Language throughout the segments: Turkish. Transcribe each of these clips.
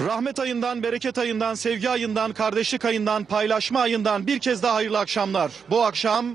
Rahmet ayından, bereket ayından, sevgi ayından, kardeşlik ayından, paylaşma ayından bir kez daha hayırlı akşamlar. Bu akşam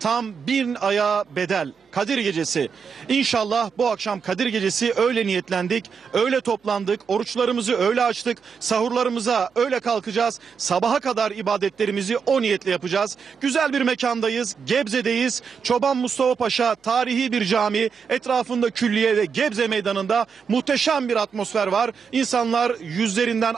tam bin aya bedel. Kadir Gecesi. İnşallah bu akşam Kadir Gecesi öyle niyetlendik, öyle toplandık, oruçlarımızı öyle açtık, sahurlarımıza öyle kalkacağız. Sabaha kadar ibadetlerimizi o niyetle yapacağız. Güzel bir mekandayız, Gebze'deyiz. Çoban Mustafa Paşa tarihi bir cami, etrafında külliye ve Gebze meydanında muhteşem bir atmosfer var. İnsanlar yüzlerinden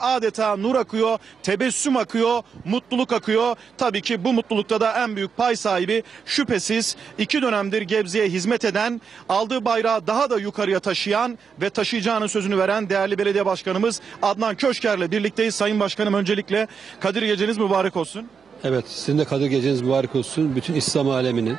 adeta nur akıyor, tebessüm akıyor, mutluluk akıyor. Tabii ki bu mutlulukta da en büyük pay sahibi şüphesiz iki dönemdir Gebze'ye hizmet eden, aldığı bayrağı daha da yukarıya taşıyan ve taşıyacağının sözünü veren değerli belediye başkanımız Adnan Köşker'le birlikteyiz. Sayın Başkanım öncelikle Kadir Geceniz mübarek olsun. Evet, sizin de Kadir Geceniz mübarek olsun. Bütün İslam aleminin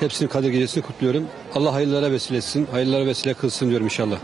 hepsinin Kadir Gecesi'ni kutluyorum. Allah hayırlara vesile etsin, hayırlara vesile kılsın diyorum inşallah.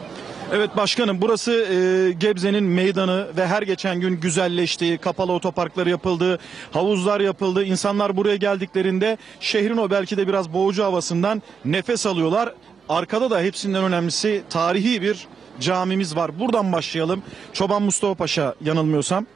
Evet başkanım burası e, Gebze'nin meydanı ve her geçen gün güzelleşti. Kapalı otoparkları yapıldı, havuzlar yapıldı. İnsanlar buraya geldiklerinde şehrin o belki de biraz boğucu havasından nefes alıyorlar. Arkada da hepsinden önemlisi tarihi bir camimiz var. Buradan başlayalım. Çoban Mustafa Paşa yanılmıyorsam.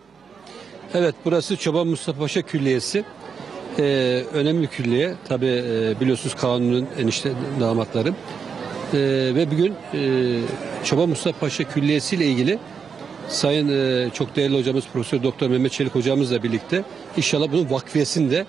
Evet, burası Çoban Mustafa Paşa Külliyesi. Ee, önemli külliye. Tabi biliyorsunuz kanunun enişte damatları. Ee, ve bugün e, Çoban Mustafa Paşa Külliyesi ile ilgili Sayın e, çok değerli hocamız Profesör Doktor Mehmet Çelik hocamızla birlikte inşallah bunun vakfiyesini de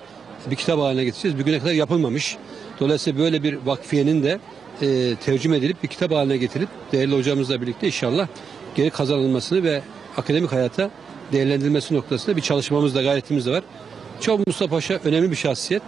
bir kitap haline getireceğiz. Bugüne kadar yapılmamış. Dolayısıyla böyle bir vakfiyenin de e, tercüme edilip bir kitap haline getirip değerli hocamızla birlikte inşallah geri kazanılmasını ve akademik hayata değerlendirilmesi noktasında bir çalışmamız da gayretimiz de var. Çoban Mustafa Paşa önemli bir şahsiyet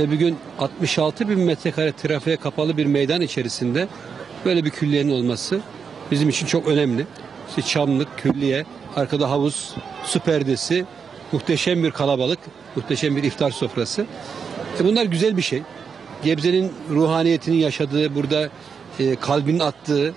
ve bugün 66 bin metrekare trafiğe kapalı bir meydan içerisinde böyle bir külliyenin olması bizim için çok önemli. İşte çamlık, külliye, arkada havuz, su perdesi, muhteşem bir kalabalık, muhteşem bir iftar sofrası. E bunlar güzel bir şey. Gebze'nin ruhaniyetinin yaşadığı, burada e, kalbinin attığı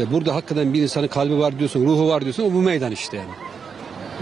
ve burada hakikaten bir insanın kalbi var diyorsun, ruhu var diyorsun, o bu meydan işte yani.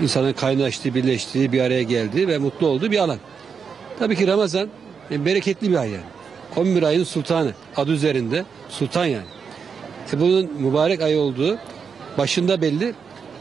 İnsanın kaynaştığı, birleştiği, bir araya geldiği ve mutlu olduğu bir alan. Tabii ki Ramazan e, bereketli bir ay yani. 11 ayın sultanı adı üzerinde sultan yani. E bunun mübarek ay olduğu başında belli.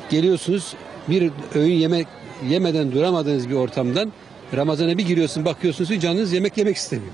Geliyorsunuz bir öğün yemek yemeden duramadığınız bir ortamdan Ramazan'a bir giriyorsun bakıyorsunuz ki canınız yemek yemek istemiyor.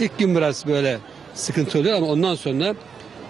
İlk gün biraz böyle sıkıntı oluyor ama ondan sonra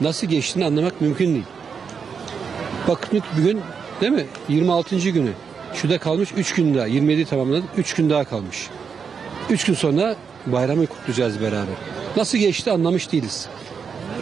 nasıl geçtiğini anlamak mümkün değil. Bakın bugün değil mi 26. günü. Şurada kalmış 3 gün daha 27 tamamladık 3 gün daha kalmış. 3 gün sonra bayramı kutlayacağız beraber. Nasıl geçti anlamış değiliz.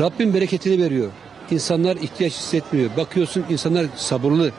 Rabbim bereketini veriyor. İnsanlar ihtiyaç hissetmiyor. Bakıyorsun insanlar sabırlı.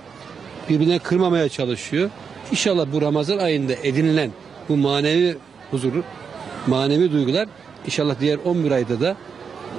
Birbirine kırmamaya çalışıyor. İnşallah bu Ramazan ayında edinilen bu manevi huzuru, manevi duygular inşallah diğer 11 ayda da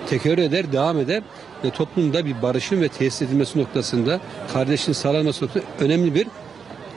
tekrar eder, devam eder ve toplumda bir barışın ve tesis edilmesi noktasında kardeşliğin sağlanması noktasında önemli bir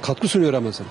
katkı sunuyor Ramazan.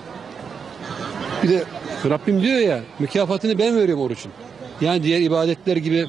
Bir de Rabbim diyor ya mükafatını ben veriyorum orucun. Yani diğer ibadetler gibi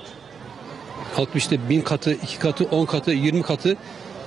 halk işte bin katı, iki katı, on katı, yirmi katı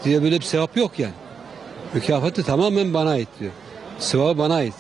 diye böyle bir sevap yok yani. Mükafatı tamamen bana ait diyor. Sevabı bana ait.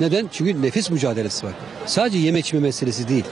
Neden? Çünkü nefis mücadelesi var. Sadece yeme içme meselesi değil.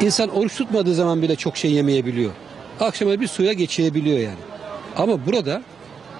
İnsan oruç tutmadığı zaman bile çok şey yemeyebiliyor. Akşama bir suya geçirebiliyor yani. Ama burada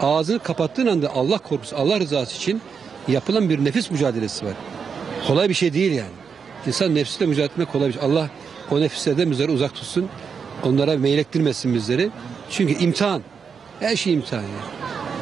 ağzını kapattığın anda Allah korkusu, Allah rızası için yapılan bir nefis mücadelesi var. Kolay bir şey değil yani. İnsan nefsiyle mücadele etmek kolay bir şey. Allah o nefislerden bizleri uzak tutsun. Onlara meylettirmesin bizleri. Çünkü imtihan. Her şey imtihan yani.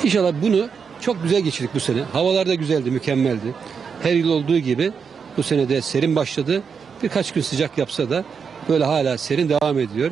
İnşallah bunu çok güzel geçirdik bu sene. Havalar da güzeldi, mükemmeldi. Her yıl olduğu gibi bu sene de serin başladı. Birkaç gün sıcak yapsa da böyle hala serin devam ediyor.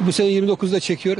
Bu sene 29'da çekiyor.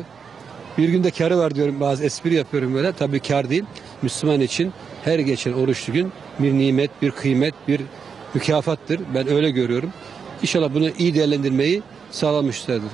Bir günde karı var diyorum bazı espri yapıyorum böyle. Tabii kar değil. Müslüman için her geçen oruçlu gün bir nimet, bir kıymet, bir mükafattır. Ben öyle görüyorum. İnşallah bunu iyi değerlendirmeyi sağlamışlardır.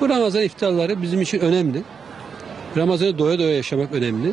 Bu Ramazan iftarları bizim için önemli. Ramazan'ı doya doya yaşamak önemli.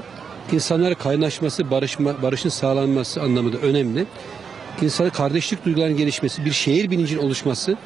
İnsanların kaynaşması, barışma, barışın sağlanması anlamında önemli. İnsanın kardeşlik duygularının gelişmesi, bir şehir bilincinin oluşması.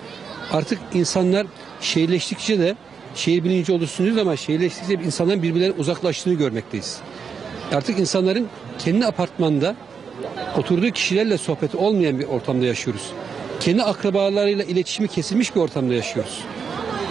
Artık insanlar şehirleştikçe de şehir bilinci oluştuğunuz ama şehirleştikçe insanların birbirlerine uzaklaştığını görmekteyiz. Artık insanların kendi apartmanda oturduğu kişilerle sohbeti olmayan bir ortamda yaşıyoruz. Kendi akrabalarıyla iletişimi kesilmiş bir ortamda yaşıyoruz.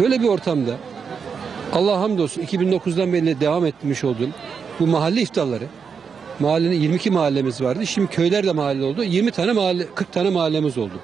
Böyle bir ortamda Allah hamdolsun 2009'dan beri devam etmiş olduğum bu mahalle iftarları mahallenin 22 mahallemiz vardı. Şimdi köyler de mahalle oldu. 20 tane mahalle 40 tane mahallemiz oldu.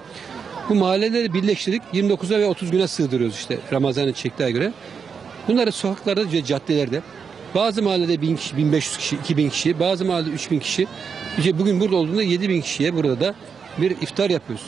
Bu mahalleleri birleştirdik. 29'a ve 30 güne sığdırıyoruz işte Ramazan'ın çektiğine göre. Bunları sokaklarda ve caddelerde bazı mahallede 1000 kişi, 1500 kişi, 2000 kişi, bazı mahallede 3000 kişi. İşte bugün burada olduğunda 7000 kişiye burada da bir iftar yapıyoruz.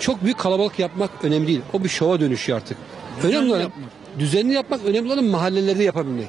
Çok büyük kalabalık yapmak önemli değil. O bir şova dönüşüyor artık. önemli olan yapmak. düzenli yapmak, önemli olan mahallelerde yapabilmek.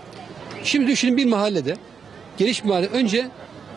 Şimdi düşünün bir mahallede, geniş bir mahalle. Önce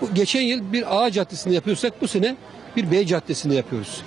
bu geçen yıl bir A caddesinde yapıyorsak bu sene bir B caddesinde yapıyoruz.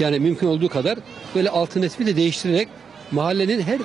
Yani mümkün olduğu kadar böyle altın etmi de değiştirerek mahallenin her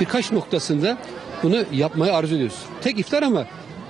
birkaç noktasında bunu yapmayı arzu ediyoruz. Tek iftar ama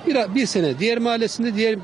bir, bir sene diğer mahallesinde diğer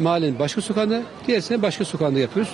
mahallenin başka sokağında diğer sene başka sokağında yapıyoruz.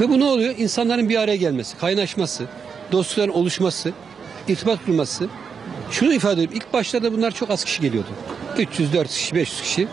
Ve bu ne oluyor? İnsanların bir araya gelmesi, kaynaşması, dostlukların oluşması, irtibat kurması. Şunu ifade ediyorum. İlk başlarda bunlar çok az kişi geliyordu. 300, 400 kişi, 500 kişi.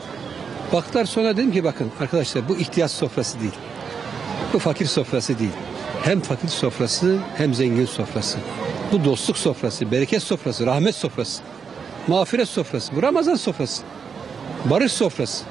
Baktılar sonra dedim ki bakın arkadaşlar bu ihtiyaç sofrası değil. Bu fakir sofrası değil. Hem fakir sofrası hem zengin sofrası. Bu dostluk sofrası, bereket sofrası, rahmet sofrası. Mağfiret sofrası, bu Ramazan sofrası. Barış sofrası.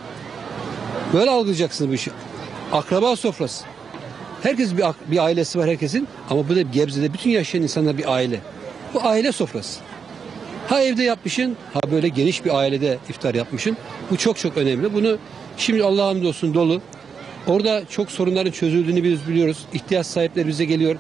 Böyle algılayacaksınız bu işi. Akraba sofrası. Herkes bir, bir ailesi var herkesin ama bu da Gebze'de bütün yaşayan insanlar bir aile. Bu aile sofrası. Ha evde yapmışın, ha böyle geniş bir ailede iftar yapmışın. Bu çok çok önemli. Bunu şimdi Allah'a hamdolsun dolu. Orada çok sorunların çözüldüğünü biz biliyoruz. İhtiyaç sahipleri bize geliyor.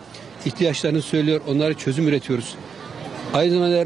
İhtiyaçlarını söylüyor. Onlara çözüm üretiyoruz. Aynı zamanda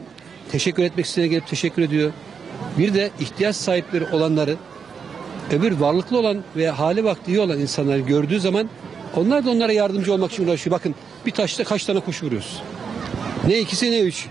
teşekkür etmek isteyene gelip teşekkür ediyor. Bir de ihtiyaç sahipleri olanları öbür varlıklı olan ve hali vakti iyi olan insanları gördüğü zaman onlar da onlara yardımcı olmak için uğraşıyor. Bakın bir taşta kaç tane kuş vuruyoruz. Ne ikisi ne üç.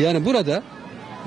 Yani burada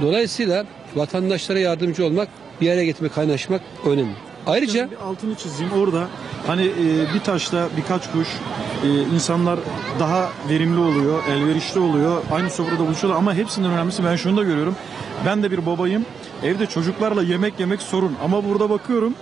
dolayısıyla vatandaşlara yardımcı olmak, bir araya getirmek, kaynaşmak önemli. Ayrıca altını çizeyim orada hani e, bir taşla birkaç kuş e, insanlar daha verimli oluyor, elverişli oluyor. Aynı sofrada buluşuyorlar ama hepsinden önemlisi ben şunu da görüyorum. Ben de bir babayım. Evde çocuklarla yemek yemek sorun ama burada bakıyorum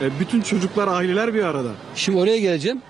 e, bütün çocuklar aileler bir arada. Şimdi oraya geleceğim.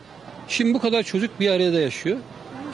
Şimdi bu kadar çocuk bir arada yaşıyor.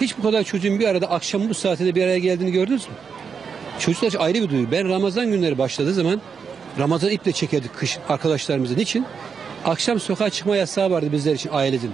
Hiç bu kadar çocuğun bir arada akşam bu saatinde bir araya geldiğini gördünüz mü? Çocuklar ayrı bir duygu. Ben Ramazan günleri başladığı zaman Ramazan iple çekerdik kış arkadaşlarımızın için. Akşam sokağa çıkma yasağı vardı bizler için ailedim.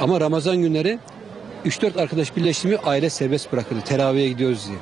Ama Ramazan günleri 3-4 arkadaş birleştirmiyor aile serbest bırakırdı. Teraviye gidiyoruz diye.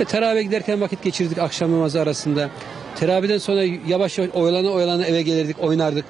Ve teraviye giderken vakit geçirdik akşam namazı arasında. Teravihden sonra yavaş yavaş oyalana oyalana eve gelirdik, oynardık.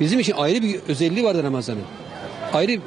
Bizim için ayrı bir özelliği vardı Ramazan'ın. Ayrı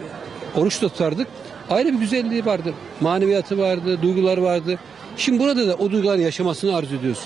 oruç tutardık. Ayrı bir güzelliği vardı. Maneviyatı vardı, duygular vardı. Şimdi burada da o duyguları yaşamasını arzu ediyoruz.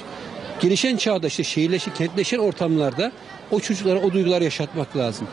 Gelişen çağda işte şehirleşik, kentleşen ortamlarda o çocuklara o duyguları yaşatmak lazım.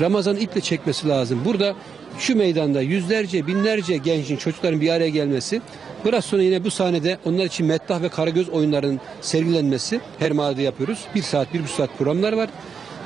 Ramazan iple çekmesi lazım. Burada şu meydanda yüzlerce, binlerce gencin, çocukların bir araya gelmesi, biraz sonra yine bu sahnede onlar için meddah ve karagöz oyunlarının sergilenmesi her mahallede yapıyoruz. Bir saat, bir buçuk saat programlar var.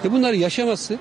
Ve bunları yaşaması,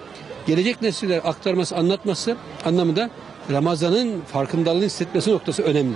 gelecek nesiller aktarması, anlatması anlamında Ramazan'ın farkındalığını hissetmesi noktası önemli.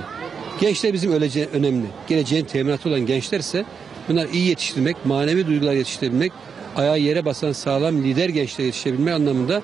Gençler bizim öleceği önemli. Geleceğin teminatı olan gençlerse bunlar iyi yetiştirmek, manevi duygular yetiştirmek, ayağı yere basan sağlam lider gençler yetiştirebilmek anlamında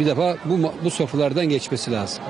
bir defa bu, bu sofralardan geçmesi lazım.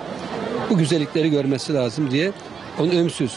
Bu güzellikleri görmesi lazım diye onu ömsüz.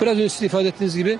Biraz önce siz ifade ettiğiniz gibi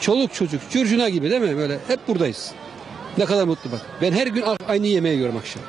çoluk çocuk, curcuna gibi değil mi? Böyle hep buradayız. Ne kadar mutlu bak. Ben her gün aynı yemeği yiyorum akşam.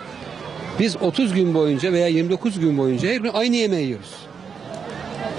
Biz 30 gün boyunca veya 29 gün boyunca her gün aynı yemeği yiyoruz.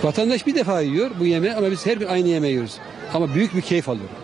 Vatandaş bir defa yiyor bu yemeği ama biz her gün aynı yemeği yiyoruz. Ama büyük bir keyif alıyorum.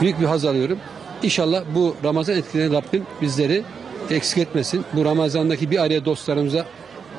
Büyük bir haz alıyorum. İnşallah bu Ramazan etkilerini Rabbim bizleri eksik etmesin. Bu Ramazan'daki bir araya dostlarımıza,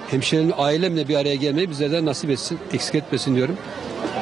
hemşehrilerimle, ailemle bir araya gelmeyi bizlerden nasip etsin, eksik etmesin diyorum.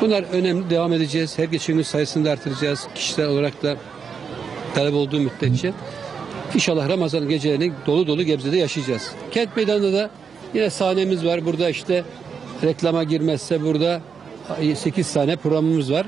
Bunlar önemli, devam edeceğiz. Her geçen gün sayısını da artıracağız. Kişisel olarak da talep olduğu müddetçe. İnşallah Ramazan gecelerini dolu dolu Gebze'de yaşayacağız. Kent meydanında da yine sahnemiz var. Burada işte reklama girmezse burada 8 tane programımız var.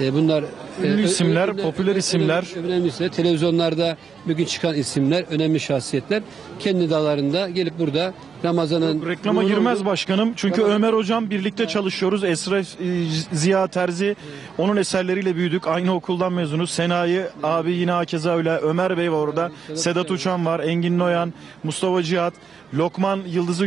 E, Bunlar Ünlü e, isimler, popüler isimler. Önemli, önemli isimler. Televizyonlarda bugün çıkan isimler, önemli şahsiyetler kendi dağlarında gelip burada Ramazan'ın Reklama girmez başkanım. Çünkü Ramazan- Ömer hocam birlikte çalışıyoruz. Esref e, Ziya Terzi onun eserleriyle büyüdük. Aynı okuldan mezunuz. Senayi abi yine hakeza öyle. Ömer Bey var orada. Sedat Uçan var. Engin Noyan, Mustafa Cihat, Lokman Yıldız'ı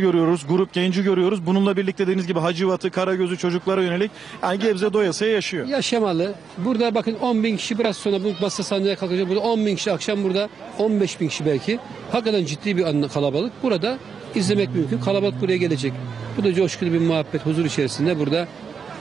görüyoruz. Grup Genci görüyoruz. Bununla birlikte dediğiniz gibi Hacivat'ı, Karagöz'ü çocuklara yönelik. Yani Gebze doyasıya yaşıyor. yaşamalı. Burada bakın 10 bin kişi biraz sonra bu masa sahneye kalkacak. Burada 10 bin kişi akşam burada 15 bin kişi belki. Hakikaten ciddi bir kalabalık. Burada izlemek mümkün. Kalabalık buraya gelecek. Bu da coşkulu bir muhabbet, huzur içerisinde burada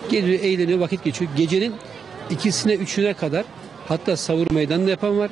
geliyor, eğleniyor, vakit geçiyor. Gecenin ikisine, üçüne kadar hatta savur meydanında yapan var.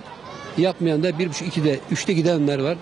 Yapmayan da bir buçuk, ikide, üçte gidenler var.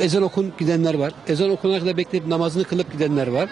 ezan okun gidenler var. Ezan okunana kadar bekleyip namazını kılıp gidenler var.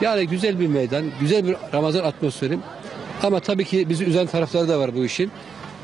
Yani güzel bir meydan, güzel bir Ramazan atmosferi. Ama tabii ki bizi üzen tarafları da var bu işin.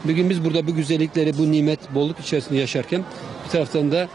Bugün biz burada bu güzellikleri, bu nimet, bolluk içerisinde yaşarken bir taraftan da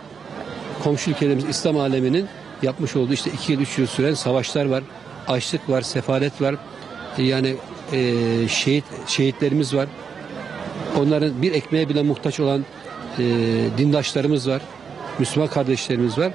komşu ülkelerimiz İslam aleminin yapmış olduğu işte iki yıl, üç yıl süren savaşlar var. Açlık var, sefalet var. Yani e, şehit şehitlerimiz var. Onların bir ekmeğe bile muhtaç olan e, dindaşlarımız var. Müslüman kardeşlerimiz var.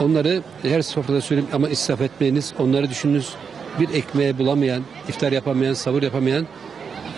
Onları her sofrada söyleyeyim ama israf etmeyiniz. Onları düşününüz. Bir ekmeğe bulamayan, iftar yapamayan, sabır yapamayan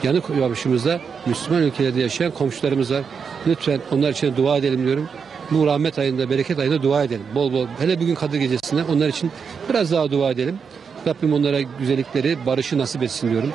yanık başımızda Müslüman ülkelerde yaşayan komşularımız var. Lütfen onlar için dua edelim diyorum. Bu rahmet ayında, bereket ayında dua edelim. Bol bol. Hele bugün Kadir Gecesi'nde onlar için biraz daha dua edelim. Rabbim onlara güzellikleri, barışı nasip etsin diyorum.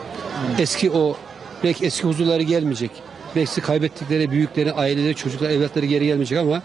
Eski o, belki eski huzurları gelmeyecek. Belki kaybettikleri büyükleri, aileleri, çocuklar, evlatları geri gelmeyecek ama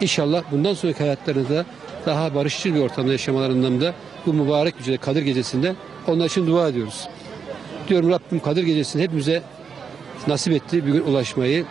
inşallah bundan sonraki hayatlarında daha barışçıl bir ortamda yaşamalarından da bu mübarek gecede Kadir Gecesi'nde onlar için dua ediyoruz. Diyorum Rabbim Kadir Gecesi'ni hepimize nasip etti bir gün ulaşmayı.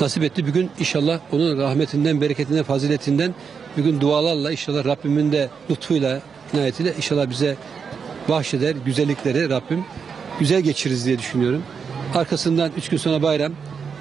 Nasip etti. Bugün inşallah onun rahmetinden, bereketinden, faziletinden bugün dualarla inşallah Rabbimin de lütfuyla, inayetiyle inşallah bize bahşeder güzellikleri Rabbim güzel geçiririz diye düşünüyorum. Arkasından üç gün sonra bayram.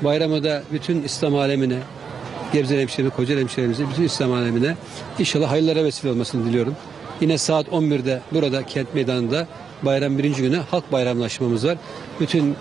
Bayrama da bütün İslam alemine, Gebze hemşehrimize, Kocaeli hemşehrimize, bütün İslam alemine inşallah hayırlara vesile olmasını diliyorum. Yine saat 11'de burada kent meydanında bayram birinci günü halk bayramlaşmamız var. Bütün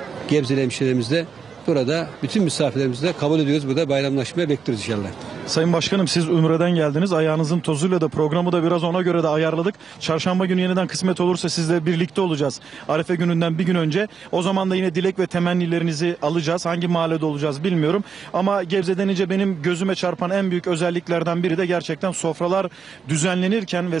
Gebzeli hemşehrilerimiz de burada bütün misafirlerimizi de kabul ediyoruz. Burada bayramlaşmaya bekliyoruz inşallah. Sayın Başkanım siz Ümre'den geldiniz. Ayağınızın tozuyla da programı da biraz ona göre de ayarladık. Çarşamba günü yeniden kısmet olursa sizle birlikte olacağız. Arefe gününden bir gün önce. O zaman da yine dilek ve temennilerinizi alacağız. Hangi mahallede olacağız bilmiyorum. Ama Gebze denince benim gözüme çarpan en büyük özelliklerden biri de gerçekten sofralar düzenlenirken ve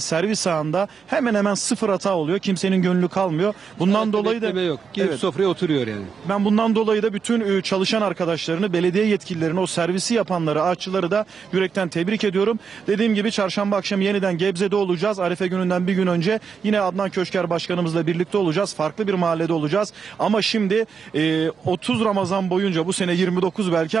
servis ağında hemen hemen sıfır hata oluyor. Kimsenin gönlü kalmıyor. Bundan dolayı da yok. Gelip Evet. sofraya oturuyor yani. ben bundan dolayı da bütün e, çalışan arkadaşlarını, belediye yetkililerini, o servisi yapanları, aşçıları da yürekten tebrik ediyorum. Dediğim gibi çarşamba akşamı yeniden Gebze'de olacağız. Arife gününden bir gün önce yine Adnan Köşker Başkanımızla birlikte olacağız. Farklı bir mahallede olacağız. Ama şimdi e, 30 Ramazan boyunca bu sene 29 belki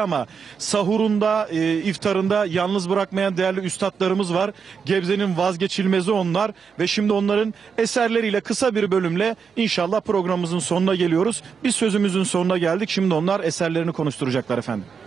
ama sahurunda, e, iftarında yalnız bırakmayan değerli üstadlarımız var. Gebze'nin vazgeçilmezi onlar ve şimdi onların eserleriyle kısa bir bölümle inşallah programımızın sonuna geliyoruz. Biz sözümüzün sonuna geldik. Şimdi onlar eserlerini konuşturacaklar efendim.